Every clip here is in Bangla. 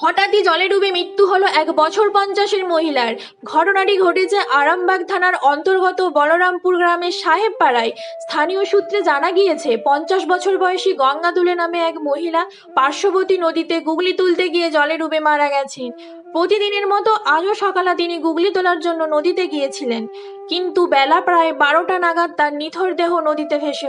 হঠাৎই জলে ডুবে মৃত্যু হলো এক বছর পঞ্চাশের মহিলার। ঘটনাটি ঘটেছে আরামবাগ থানার অন্তর্গত বলরামপুর গ্রামের সাহেবপাড়ায়। স্থানীয় সূত্রে জানা গিয়েছে, পঞ্চাশ বছর বয়সী গঙ্গা গঙ্গাদুলে নামে এক মহিলা পার্শ্ববর্তী নদীতে গুগলি তুলতে গিয়ে জলে ডুবে মারা গেছেন। প্রতিদিনের মতো আজও সকালে তিনি গুগলি তোলার জন্য নদীতে গিয়েছিলেন। কিন্তু বেলা প্রায় বারোটা নাগাদ তার নিথর দেহ নদীতে ভেসে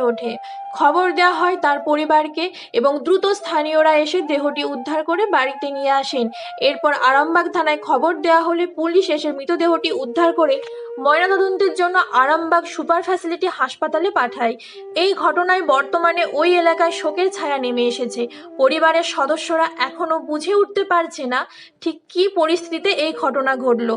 ওঠে। খবর দেওয়া হয় তার পরিবারকে এবং দ্রুত স্থানীয়রা এসে দেহটি উদ্ধার করে বাড়িতে নিয়ে আসেন। এরপর আরামবাগ থানায় খবর দেওয়া হলে পুলিশ এসে মৃতদেহটি উদ্ধার করে ময়নাতদন্তের জন্য আরামবাগ সুপার ফ্যাসিলিটি হাসপাতালে পাঠায়। এই ঘটনায় বর্তমানে ওই এলাকায় শোকের ছায়া নেমে এসেছে। পরিবারের সদস্যরা এখনও বুঝে উঠতে পারছে না ঠিক কী পরিস্থিতিতে এই ঘটনা ঘটলো।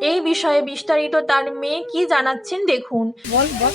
এই বিষয়ে বিস্তারিত তার মেয়ে কি জানাচ্ছেন দেখুন। বল বল।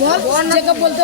বল যেটা বলতে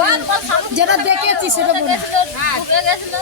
যেটা দেখেছি সেটা বল হ্যাঁ চলে গেছিল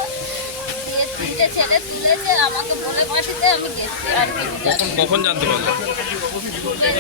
দিয়ে তিনটে ছেলে তুলেছে আমাকে বলে পাঠিয়ে আমি গেছি আর কিছু কখন কখন জানতে পারলে? না।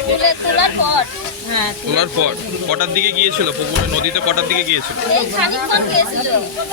তুলে তোলার পর। হ্যাঁ তোলার পর। কটার দিকে গিয়েছিল? পুকুরে নদীতে কটার দিকে গিয়েছিল? এই খানিকক্ষণ গেছিল।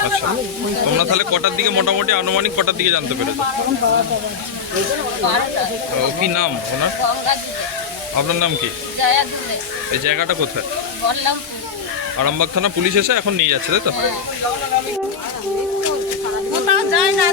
আচ্ছা। তোমরা তাহলে কটার দিকে মোটামুটি আনুমানিক কটার দিকে জানতে পেরেছ? ও কি নাম ওনার? আপনার নাম কি? এই জায়গাটা কোথায়? আরামবাগ থানা পুলিশ এসে এখন নিয়ে যাচ্ছে তাই তো? কোথাও যায় না।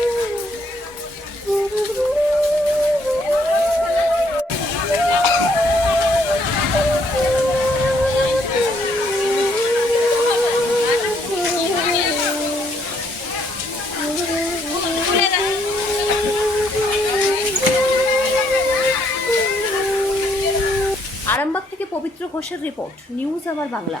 আরামবাগ থেকে পবিত্র ঘোষের রিপোর্ট নিউজ আমার বাংলা।